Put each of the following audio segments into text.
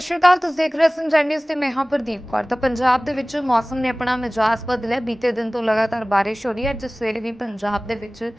ਸਤਿ ਸ਼੍ਰੀ ਅਕਾਲ, ਤੁਸੀਂ ਦੇਖ ਰਹੇ ਹੋ ਸੰਜੈ ਨਿਊਜ਼ ਤੇ ਮੈਂ ਹਾਂ ਪ੍ਰਦੀਪ ਕੌਰ। ਤਾਂ ਪੰਜਾਬ ਦੇ ਵਿੱਚ ਮੌਸਮ ਨੇ ਆਪਣਾ ਮਿਜਾਜ਼ ਬਦਲਿਆ। ਬੀਤੇ ਦਿਨ ਤੋਂ ਲਗਾਤਾਰ ਬਾਰਿਸ਼ ਹੋ ਰਹੀ ਹੈ। ਅੱਜ ਸਵੇਰੇ ਵੀ ਪੰਜਾਬ ਦੇ ਵਿੱਚ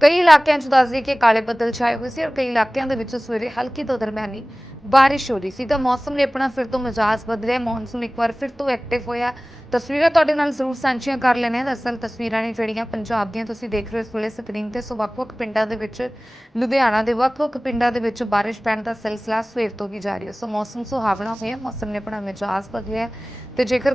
ਕਈ ਇਲਾਕਿਆਂ 'ਚ ਦੱਸਦੀ ਕਿ ਕਾਲੇ ਬੱਦਲ ਛਾਏ ਹੋਏ ਸੀ ਔਰ ਕਈ ਇਲਾਕਿਆਂ ਦੇ ਵਿੱਚ ਸਵੇਰੇ ਹਲਕੀ ਤੋਂ ਦਰਮਿਆਨੀ ਬਾਰਿਸ਼ ਹੋ ਰਹੀ ਸੀ। ਤਾਂ ਮੌਸਮ ਨੇ ਆਪਣਾ ਫਿਰ ਤੋਂ ਮਿਜਾਜ਼ ਬਦਲਿਆ ਮੌਨਸੂਨ ਇੱਕ ਵਾਰ ਫਿਰ ਤੋਂ ਐਕਟਿਵ ਹੋਇਆ। ਤਸਵੀਰਾਂ ਤੁਹਾਡੇ ਨਾਲ ਜ਼ਰੂਰ ਸਾਂਝੀਆਂ ਕਰ ਲੈਣੇ ਆ ਦਰਅਸਲ ਤਸਵੀਰਾਂ ਨੇ ਜਿਹੜੀਆਂ ਪੰਜਾਬ ਦੀਆਂ ਤੁਸੀਂ ਦੇਖ ਰਹੇ ਹੋ ਇਸ ਵੇਲੇ ਸਕਰੀਨ ਤੇ। ਸੋ ਵੱਖ-ਵੱਖ ਪਿੰਡਾਂ ਦੇ ਵਿੱਚ, ਲੁਧਿਆਣਾ ਦੇ ਵੱਖ-ਵੱਖ ਪਿੰਡਾਂ ਦੇ ਵਿੱਚ ਬਾਰਿਸ਼ ਪੈਣ ਦਾ ਸਿਲਸਿਲਾ ਸਵੇਰ ਤੋਂ ਹੀ ਜਾਰੀ ਹੈ। ਸੋ ਮੌਸਮ ਸੁਹਾਵਣਾ ਹੋਇਆ। ਮੌਸਮ ਨੇ ਆਪਣਾ ਮਿਜਾਜ਼ ਬਦਲਿਆ ਤੇ ਜੇਕਰ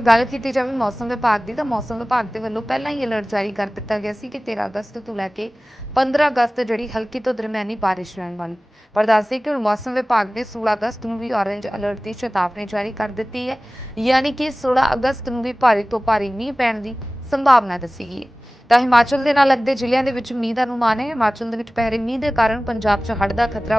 ਗੱਲ ਕੀਤੀ ਜਾਵੇ ਮੌਸਮ ਵਿਭਾਗ ਦੀ, ਤਾਂ ਮੌਸਮ ਵਿਭਾਗ ਦੇ ਵੱਲੋਂ ਪਹਿਲਾਂ ਹੀ ਅਲਰਟ ਜਾਰੀ ਕਰ ਦਿੱਤਾ ਗਿਆ ਸੀ ਕਿ 13 ਅਗਸਤ ਤੋਂ ਲੈ ਕੇ 15 ਅਗਸਤ ਜਿਹੜੀ ਹਲਕੀ ਤੋਂ ਦਰਮਿਆਨੀ ਬਾਰਿਸ਼ ਰਹਿਣ ਵਾਲੀ। ਪਰ ਦੱਸਦੇ ਕਿ ਹੁਣ ਮੌਸਮ ਵਿਭਾਗ ਨੇ 16 ਅਗਸਤ ਨੂੰ ਵੀ ਔਰੇਂਜ ਅਲਰਟ ਦੀ ਚੇਤਾਵਨੀ ਜਾਰੀ ਕਰ ਦਿੱਤੀ ਹੈ। ਯਾਨੀ ਕਿ 16 ਅਗਸਤ ਨੂੰ ਵੀ ਭਾਰੀ ਤੋਂ ਭਾਰੀ ਮੀਂਹ ਪੈਣ ਦੀ ਸੰਭਾਵਨਾ ਦੱਸੀ ਗਈ ਹੈ। ਤਾਂ ਹਿਮਾਚਲ ਦੇ ਨਾਲ ਲੱਗਦੇ ਜ਼ਿਲ੍ਹਿਆਂ ਦੇ ਵਿੱਚ ਮੀਂਹ ਦਾ ਅਨੁਮਾਨ ਹੈ। ਹਿਮਾਚਲ ਦੇ ਵਿੱਚ ਪੈ ਰਹੇ ਮੀਂਹ ਦੇ ਕਾਰਨ ਪੰਜਾਬ 'ਚ ਹੜ੍ਹ ਦਾ ਖਤਰਾ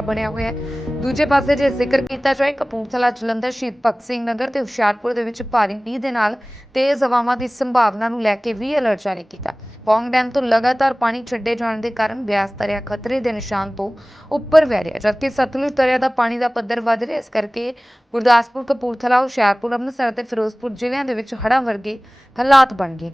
ਬਣਿਆ ਹੋਇਆ ਹੈ। ਦੂਜੇ ਪਾਸੇ ਜੇ ਜ਼ਿਕਰ ਕੀਤਾ ਜਾਏ, ਕਪੂਰਥਲਾ, ਜਲੰਧਰ, ਸ਼ਹੀਦ ਭਗਤ ਸਿੰਘ ਨਗਰ ਤੇ ਹੁਸ਼ਿਆਰਪੁਰ ਦੇ ਵਿੱਚ ਭਾਰੀ ਮੀਂਹ ਦੇ ਨਾਲ ਤੇਜ਼ ਹਵਾਵਾਂ ਦੀ ਸੰਭਾਵਨਾ ਨੂੰ ਲੈ ਕੇ ਵੀ ਅਲਰਟ ਜਾਰੀ ਕੀਤਾ। ਪੌਂਗ ਡੈਮ ਤੋਂ ਲਗਾਤਾਰ ਪਾਣੀ ਛੱਡੇ ਜਾਣ ਦੇ ਕਾਰਨ ਬਿਆਸ ਦਰਿਆ ਖਤਰੇ ਦੇ ਨਿਸ਼ਾਨ ਤੋਂ ਉੱਪਰ ਵਹਿ ਰਿਹਾ ਜਦਕਿ ਸਤਲੁਜ ਦਰਿਆ ਦਾ ਪਾਣੀ ਦਾ ਪੱਧਰ ਵੱਧ ਰਿਹਾ ਇਸ ਕਰਕੇ ਗੁਰਦਾਸਪੁਰ, ਕਪੂਰਥਲਾ, ਹੁਸ਼ਿਆਰਪੁਰ, ਅੰਮ੍ਰਿਤਸਰ ਤੇ ਫਿਰੋਜ਼ਪੁਰ ਜ਼ਿਲ੍ਹਿਆਂ ਦੇ ਵਿੱਚ ਹੜ੍ਹਾਂ ਵਰਗੇ ਹਾਲਾਤ ਬਣ ਗਏ।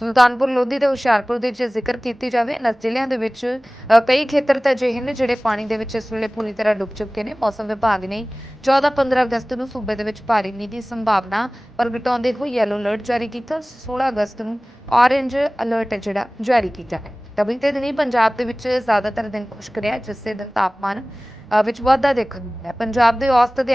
ਸੁਲਤਾਨਪੁਰ ਲੋਧੀ ਤੇ ਹੁਸ਼ਿਆਰਪੁਰ ਦੇ ਜੇ ਜ਼ਿਕਰ ਕੀਤੀ ਜਾਵੇ ਇਹਨਾਂ ਜ਼ਿਲ੍ਹਿਆਂ ਦੇ ਵਿੱਚ ਅ, ਕਈ ਖੇਤਰ ਤਾਂ ਅਜਿਹੇ ਨੇ ਜਿਹੜੇ ਪਾਣੀ ਦੇ ਵਿੱਚ ਇਸ ਵੇਲੇ ਪੂਰੀ ਤਰ੍ਹਾਂ ਡੁੱਬ ਚੁੱਕੇ ਨੇ। ਮੌਸਮ ਵਿਭਾਗ ਨੇ 14-15 ਅਗਸਤ ਨੂੰ ਸੂਬੇ ਦੇ ਵਿੱਚ ਭਾਰੀ ਮੀਂਹ ਦੀ ਸੰਭਾਵਨਾ ਪ੍ਰਗਟਾਉਂਦੇ ਹੋਏ ਯੈਲੋ ਅਲਰਟ ਜਾਰੀ ਕੀਤਾ 16 ਅਗਸਤ ਨੂੰ ਔਰੇਂਜ ਅਲਰਟ ਜਿਹੜਾ ਜਾਰੀ ਕੀਤਾ ਹੈ। ਤਾਂ ਬੀਤੇ ਦਿਨੀ ਪੰਜਾਬ ਦੇ ਵਿੱਚ ਜ਼ਿਆਦਾਤਰ ਦਿਨ ਖੁਸ਼ਕ ਰਿਹਾ ਜਿਸ ਦੇ ਦਿਨ ਤਾਪਮਾਨ ਅ, ਵਿੱਚ ਵਾਧਾ ਦੇਖਣ ਨੂੰ ਮਿਲਿਆ। ਪੰਜਾਬ ਦੇ ਔਸਤ ਦੇ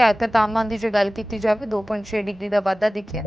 ਆਇਤਨ ਤਾਪਮਾਨ ਦੀ ਜੇ ਗੱਲ ਕੀਤੀ ਜਾਵੇ 2.6 ਡਿਗਰੀ ਦਾ ਵਾਧਾ ਦਿਖਿਆ।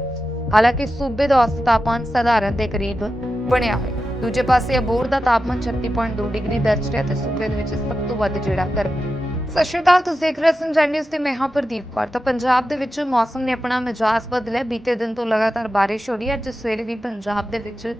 ਹਾਲਾਂਕਿ ਸੂਬੇ ਦਾ ਔਸਤ ਤਾਪਮਾਨ ਸਧਾਰਨ ਦੇ ਕਰੀਬ ਬਣਿਆ ਹੋਇਆ ਦੂਜੇ ਪਾਸੇ ਅਬੋਰ ਦਾ ਤਾਪਮਾਨ 36.2 ਡਿਗਰੀ ਦਰਜ ਰਿਹਾ ਤੇ ਸੂਬੇ ਦੇ ਵਿੱਚ ਸਭ ਤੋਂ ਵੱਧ ਜਿਹੜਾ ਗਰਮੀ ਸਤਿ ਸ਼੍ਰੀ ਅਕਾਲ, ਤੁਸੀਂ ਦੇਖ ਰਹੇ ਹੋ ਸੰਜੈ ਤੇ ਮੈਂ ਹਾਂ ਪ੍ਰਦੀਪ ਕੌਰ। ਤਾਂ ਪੰਜਾਬ ਦੇ ਵਿੱਚ ਮੌਸਮ ਨੇ ਆਪਣਾ ਮਿਜਾਜ਼ ਬਦਲਿਆ। ਬੀਤੇ ਦਿਨ ਤੋਂ ਲਗਾਤਾਰ ਬਾਰਿਸ਼ ਹੋ ਰਹੀ ਹੈ। ਅੱਜ ਸਵੇਰੇ ਵੀ ਪੰਜਾਬ ਦੇ ਵਿੱਚ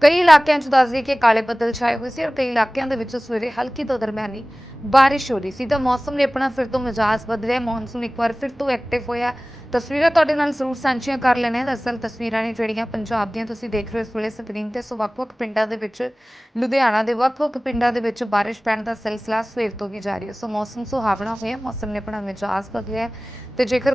ਕਈ ਇਲਾਕਿਆਂ 'ਚ ਦੱਸਦੀ ਕਿ ਕਾਲੇ ਬੱਦਲ ਛਾਏ ਹੋਏ ਸੀ ਔਰ ਕਈ ਇਲਾਕਿਆਂ ਦੇ ਵਿੱਚ ਸਵੇਰੇ ਹਲਕੀ ਤੋਂ ਦਰਮਿਆਨੀ ਬਾਰਿਸ਼ ਹੋ ਰਹੀ ਸੀ। ਤਾਂ ਮੌਸਮ ਨੇ ਆਪਣਾ ਫਿਰ ਤੋਂ ਮਿਜਾਜ਼ ਬਦਲਿਆ ਮੌਨਸੂਨ ਇੱਕ ਵਾਰ ਫਿਰ ਤੋਂ ਐਕਟਿਵ ਹੋਇਆ। ਤਸਵੀਰਾਂ ਤੁਹਾਡੇ ਨਾਲ ਜ਼ਰੂਰ ਸਾਂਝੀਆਂ ਕਰ ਲੈਣੇ ਦਰਅਸਲ ਤਸਵੀਰਾਂ ਨੇ ਜਿਹੜੀਆਂ ਪੰਜਾਬ ਦੀਆਂ ਤੁਸੀਂ ਦੇਖ ਰਹੇ ਹੋ ਇਸ ਵੇਲੇ ਸਕਰੀਨ ਤੇ। ਸੋ ਵੱਖ-ਵੱਖ ਪਿੰਡਾਂ ਦੇ ਵਿੱਚ, ਲੁਧਿਆਣਾ ਦੇ ਵੱਖ-ਵੱਖ ਪਿੰਡਾਂ ਦੇ ਵਿੱਚ ਬਾਰਿਸ਼ ਪੈਣ ਦਾ ਸਿਲਸਿਲਾ ਸਵੇਰ ਤੋਂ ਹੀ ਜਾਰੀ ਹੈ। ਸੋ ਮੌਸਮ ਸੁਹਾਵਣਾ ਹੋਇਆ। ਮੌਸਮ ਨੇ ਆਪਣਾ ਮਿਜਾਜ਼ ਬਦਲਿਆ ਤੇ ਜੇਕਰ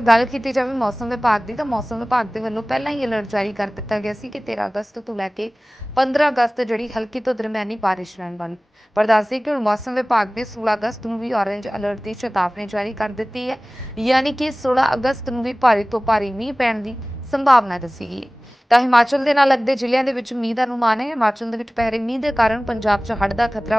ਗੱਲ ਕੀਤੀ ਜਾਵੇ ਮੌਸਮ ਵਿਭਾਗ ਦੀ, ਤਾਂ ਮੌਸਮ ਵਿਭਾਗ ਦੇ ਵੱਲੋਂ ਪਹਿਲਾਂ ਹੀ ਅਲਰਟ ਜਾਰੀ ਕਰ ਦਿੱਤਾ ਗਿਆ ਸੀ ਕਿ 13 ਅਗਸਤ ਤੋਂ ਲੈ ਕੇ 15 ਅਗਸਤ ਜਿਹੜੀ ਹਲਕੀ ਤੋਂ ਦਰਮਿਆਨੀ ਬਾਰਿਸ਼ ਰਹਿਣ ਵਾਲੀ। ਪਰ ਦੱਸਦੇ ਕਿ ਹੁਣ ਮੌਸਮ ਵਿਭਾਗ ਨੇ 16 ਅਗਸਤ ਨੂੰ ਵੀ ਔਰੇਂਜ ਅਲਰਟ ਦੀ ਚੇਤਾਵਨੀ ਜਾਰੀ ਕਰ ਦਿੱਤੀ ਹੈ। ਯਾਨੀ ਕਿ 16 ਅਗਸਤ ਨੂੰ ਵੀ ਭਾਰੀ ਤੋਂ ਭਾਰੀ ਮੀਂਹ ਪੈਣ ਦੀ ਸੰਭਾਵਨਾ ਦੱਸੀ ਗਈ ਹੈ। ਤਾਂ ਹਿਮਾਚਲ ਦੇ ਨਾਲ ਲੱਗਦੇ ਜ਼ਿਲ੍ਹਿਆਂ ਦੇ ਵਿੱਚ ਮੀਂਹ ਦਾ ਅਨੁਮਾਨ ਹੈ। ਹਿਮਾਚਲ ਦੇ ਵਿੱਚ ਪੈ ਰਹੇ ਮੀਂਹ ਦੇ ਕਾਰਨ ਪੰਜਾਬ 'ਚ ਹੜ੍ਹ ਦਾ ਖਤਰਾ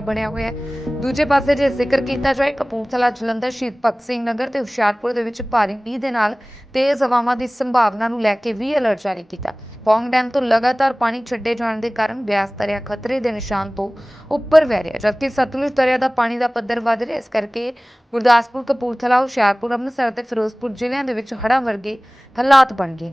ਬਣਿਆ ਹੋਇਆ ਹੈ। ਦੂਜੇ ਪਾਸੇ ਜੇ ਜ਼ਿਕਰ ਕੀਤਾ ਜਾਏ, ਕਪੂਰਥਲਾ, ਜਲੰਧਰ, ਸ਼ਹੀਦ ਭਗਤ ਸਿੰਘ ਨਗਰ ਤੇ ਹੁਸ਼ਿਆਰਪੁਰ ਦੇ ਵਿੱਚ ਭਾਰੀ ਮੀਂਹ ਦੇ ਨਾਲ ਤੇਜ਼ ਹਵਾਵਾਂ ਦੀ ਸੰਭਾਵਨਾ ਨੂੰ ਲੈ ਕੇ ਵੀ ਅਲਰਟ ਜਾਰੀ ਕੀਤਾ। ਪੌਂਗ ਡੈਮ ਤੋਂ ਲਗਾਤਾਰ ਪਾਣੀ ਛੱਡੇ ਜਾਣ ਦੇ ਕਾਰਨ ਬਿਆਸ ਦਰਿਆ ਖਤਰੇ ਦੇ ਨਿਸ਼ਾਨ ਤੋਂ ਉੱਪਰ ਵਹਿ ਰਿਹਾ ਜਦਕਿ ਸਤਲੁਜ ਦਰਿਆ ਦਾ ਪਾਣੀ ਦਾ ਪੱਧਰ ਵੱਧ ਰਿਹਾ ਇਸ ਕਰਕੇ ਗੁਰਦਾਸਪੁਰ, ਕਪੂਰਥਲਾ, ਹੁਸ਼ਿਆਰਪੁਰ, ਅੰਮ੍ਰਿਤਸਰ ਤੇ ਫਿਰੋਜ਼ਪੁਰ ਜ਼ਿਲ੍ਹਿਆਂ ਦੇ ਵਿੱਚ ਹੜ੍ਹਾਂ ਵਰਗੇ ਹਾਲਾਤ ਬਣ ਗਏ।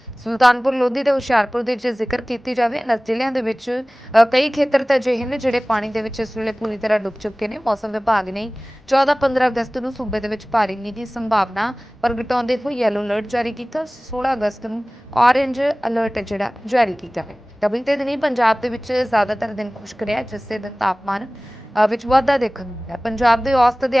ਸੁਲਤਾਨਪੁਰ, ਲੋਧੀ ਤੇ ਹੁਸ਼ਿਆਰਪੁਰ ਦੇ ਜੇ ਜ਼ਿਕਰ ਕੀਤੀ ਜਾਵੇ ਇਹਨਾਂ ਜ਼ਿਲ੍ਹਿਆਂ ਦੇ ਵਿੱਚ ਅ, ਕਈ ਖੇਤਰ ਤਾਂ ਅਜਿਹੇ ਨੇ ਜਿਹੜੇ ਪਾਣੀ ਦੇ ਵਿੱਚ ਇਸ ਵੇਲੇ ਪੂਰੀ ਤਰ੍ਹਾਂ ਡੁੱਬ ਚੁੱਕੇ ਨੇ। ਮੌਸਮ ਵਿਭਾਗ ਨੇ 14-15 ਅਗਸਤ ਨੂੰ ਸੂਬੇ ਦੇ ਵਿੱਚ ਭਾਰੀ ਮੀਂਹ ਦੀ ਸੰਭਾਵਨਾ ਪ੍ਰਗਟਾਉਂਦੇ ਹੋਏ ਯੈਲੋ ਅਲਰਟ ਜਾਰੀ ਕੀਤਾ। 16 ਅਗਸਤ ਨੂੰ ਔਰੇਂਜ ਅਲਰਟ ਜਿਹੜਾ ਜਾਰੀ ਕੀਤਾ ਹੈ। ਤਾਂ ਬੀਤੇ ਦਿਨੀ ਪੰਜਾਬ ਦੇ ਵਿੱਚ ਜ਼ਿਆਦਾਤਰ ਦਿਨ ਖੁਸ਼ਕ ਰਿਹਾ ਜਿਸ ਦੇ ਤਾਪਮਾਨ ਅ, ਵਿੱਚ ਵਾਧਾ ਦੇਖਣ ਨੂੰ ਮਿਲਿਆ। ਪੰਜਾਬ ਦੇ ਔਸਤ ਦੇ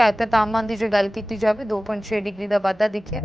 ਆਇਤਨ ਤਾਪਮਾਨ ਦੀ ਜੇ ਗੱਲ ਕੀਤੀ ਜਾਵੇ 2.6 ਡਿਗਰੀ ਦਾ ਵਾਧਾ ਦਿਖਿਆ।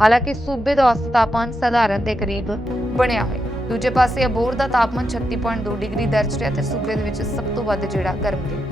ਹਾਲਾਂਕਿ ਸੂਬੇ ਦਾ ਔਸਤ ਤਾਪਮਾਨ ਸਧਾਰਨ ਦੇ ਕਰੀਬ ਬਣਿਆ ਹੋਇਆ ਦੂਜੇ ਪਾਸੇ ਅਬੋਰ ਦਾ ਤਾਪਮਾਨ 36.2 ਡਿਗਰੀ ਦਰਜ ਰਿਹਾ ਤੇ ਸੂਬੇ ਦੇ ਵਿੱਚ ਸਭ ਤੋਂ ਵੱਧ ਜਿਹੜਾ ਗਰਮ ਰਿਹਾ